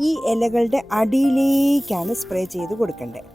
ഈ ഇലകളുടെ അടിയിലേക്കാണ് സ്പ്രേ ചെയ്ത് കൊടുക്കേണ്ടത്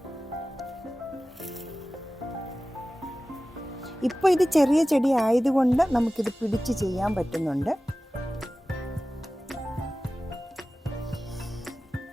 ഇപ്പോൾ ഇത് ചെറിയ ചെടി ആയതുകൊണ്ട് നമുക്കിത് പിടിച്ച് ചെയ്യാൻ പറ്റുന്നുണ്ട്.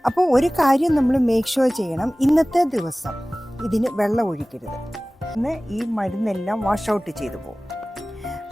അപ്പോൾ ഒരു കാര്യം നമ്മൾ മേക്ക് ഷുവർ ചെയ്യണം. ഇന്നത്തെ ദിവസം ഇതിന് വെള്ളം ഒഴിക്കരുത്. ഇന്ന് ഈ മരുന്നെല്ലാം വാഷ് ഔട്ട് ചെയ്തു പോകും.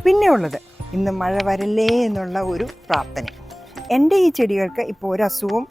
പിന്നെ ഉള്ളത് ഇന്ന് മഴ വരല്ലേ എന്നുള്ള ഒരു പ്രാർത്ഥന. എന്റെ ഈ ചെടികൾക്ക് ഇപ്പോൾ ഒരു അസുഖവും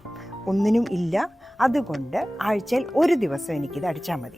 ഒന്നിനും ഇല്ല. അതുകൊണ്ട് ആഴ്ചയിൽ ഒരു ദിവസം എനിക്കിത് അടിച്ചാൽ മതി.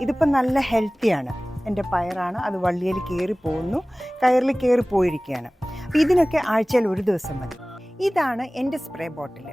ഇതിപ്പോൾ നല്ല ഹെൽത്തിയാണ് എന്റെ പയറാണ്. അത് വള്ളിയിൽ കയറി പോകുന്നു കയറിൽ കയറി പോയിരിക്കുകയാണ്. അപ്പോൾ ഇതിനൊക്കെ ആഴ്ചയിൽ ഒരു ദിവസം മതി. ഇതാണ് എന്റെ സ്പ്രേ ബോട്ടിൽ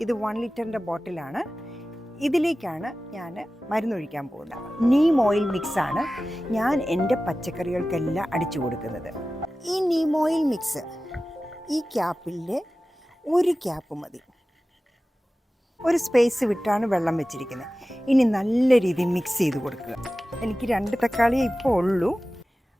ഇത് വൺ ലിറ്ററിന്റെ ബോട്ടിലാണ് ഇതിലേക്കാണ് ഞാൻ മരുന്നൊഴിക്കാൻ പോകുന്നത്. നീം ഓയിൽ മിക്സാണ് ഞാൻ എന്റെ പച്ചക്കറികൾക്കെല്ലാം അടിച്ചു കൊടുക്കുന്നത്. ഈ നീം ഓയിൽ മിക്സ് ഈ ക്യാപ്പിന്റെ ഒരു ക്യാപ്പ് മതി. ഒരു സ്പേസ് വിട്ടാണ് വെള്ളം വെച്ചിരിക്കുന്നത്. ഇനി നല്ല രീതിയിൽ മിക്സ് ചെയ്ത് കൊടുക്കുക. എനിക്ക് രണ്ട് തക്കാളിയേ ഇപ്പോൾ ഉള്ളൂ.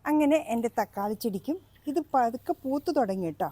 അങ്ങനെ എന്റെ തക്കാളി ചെടിക്കും ഇത് പതുക്കെ പൂത്ത് തുടങ്ങി കേട്ടോ.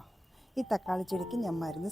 ഈ തക്കാളി ചെടിക്ക് ഞാൻ മരുന്ന്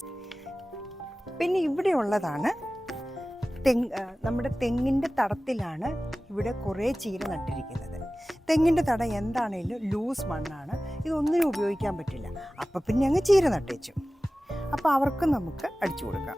പിന്നെ ഇവിടെ ഉള്ളതാണ് തെങ്ങ് നമ്മുടെ തെങ്ങിന്റെ തടത്തിലാണ് ഇവിടെ കുറേ ചീര നട്ടിരിക്കുന്നത്. തെങ്ങിന്റെ തടം എന്താണേലും ലൂസ് മണ്ണാണ്. ഇതൊന്നിനും ഉപയോഗിക്കാൻ പറ്റില്ല. അപ്പം പിന്നെ അങ്ങ് ചീര നട്ടേച്ചു. അപ്പോൾ അവർക്കും നമുക്ക് അടിച്ചു കൊടുക്കാം.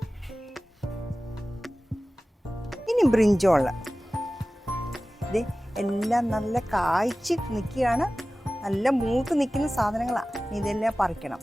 ബ്രിഞ്ചോൾ ഇത് എല്ലാം നല്ല കായ്ച്ച് നിൽക്കുകയാണ്. നല്ല മൂത്ത് നിൽക്കുന്ന സാധനങ്ങളാണ്. ഇതെല്ലാം പറിക്കണം.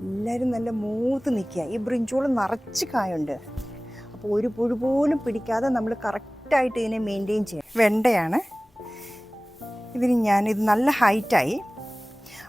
എല്ലാവരും നല്ല മൂത്ത് നിൽക്കുക. ഈ ബ്രിഞ്ചോൾ നിറച്ച് കായുണ്ട്. അപ്പോൾ ഒരു പുഴു പോലും പിടിക്കാതെ നമ്മൾ കറക്റ്റായിട്ട് ഇതിനെ മെയിന്റെയിൻ ചെയ്യണം. വെണ്ടയാണ്. ഇതിന് ഞാൻ ഇത് നല്ല ഹൈറ്റായി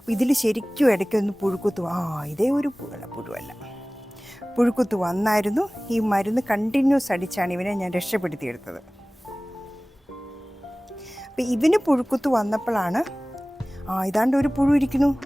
ഇതിൽ ശരിക്കും ഇടയ്ക്കൊന്ന് പുഴുക്കുത്ത്. ആ ഇതേ ഒരു പുഴ പുഴുവല്ല. പുഴുക്കുത്ത് വന്നായിരുന്നു. ഈ മരുന്ന് കണ്ടിന്യൂസ് അടിച്ചാണ് ഇവനെ ഞാൻ രക്ഷപ്പെടുത്തിയെടുത്തത്. അപ്പം ഇവന് പുഴുക്കുത്ത് വന്നപ്പോഴാണ് ആ ഇതാണ്ട് ഒരു പുഴു ഇരിക്കുന്നു.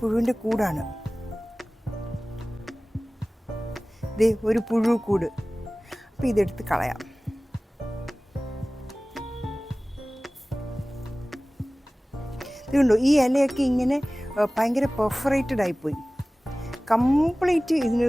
പുഴുവിന്റെ കൂടാണ്. ദേ ഒരു പുഴു കൂട്. അപ്പം ഇതെടുത്ത് കളയാം. ഇതുണ്ടോ? ഈ ഇലയൊക്കെ ഇങ്ങനെ ഭയങ്കര പെർഫറേറ്റഡ് ആയിപ്പോയി. കംപ്ലീറ്റ് ഇതിന്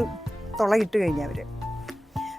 തുളയിട്ട് കഴിഞ്ഞവർ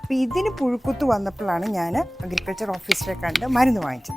അപ്പോൾ ഇതിന് പുഴുക്കുത്ത് വന്നപ്പോഴാണ് ഞാൻ അഗ്രികൾച്ചർ ഓഫീസറെ കണ്ട് മരുന്ന് വാങ്ങിച്ചത്.